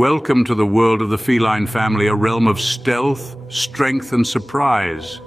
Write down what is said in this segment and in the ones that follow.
Welcome to the world of the feline family, a realm of stealth, strength and surprise.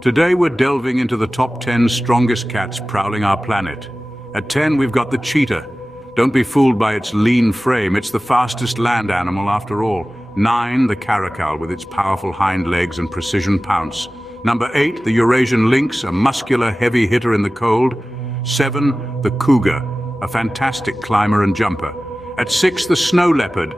Today we're delving into the top 10 strongest cats prowling our planet. At 10 we've got the cheetah. Don't be fooled by its lean frame, it's the fastest land animal after all. 9. The caracal with its powerful hind legs and precision pounce. Number 8. The Eurasian lynx, a muscular heavy hitter in the cold. 7. The cougar, a fantastic climber and jumper. At 6. The snow leopard,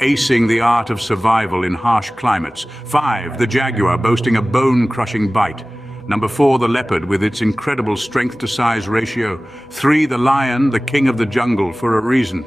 acing the art of survival in harsh climates. 5. The jaguar, boasting a bone-crushing bite. Number 4. The leopard, with its incredible strength-to-size ratio. 3. The lion, the king of the jungle, for a reason.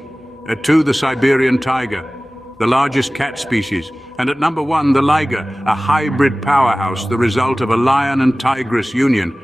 At 2. The Siberian tiger, the largest cat species. And at number 1. The liger, a hybrid powerhouse, the result of a lion and tigress union.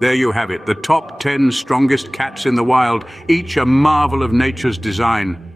There you have it, the top 10 strongest cats in the wild, each a marvel of nature's design.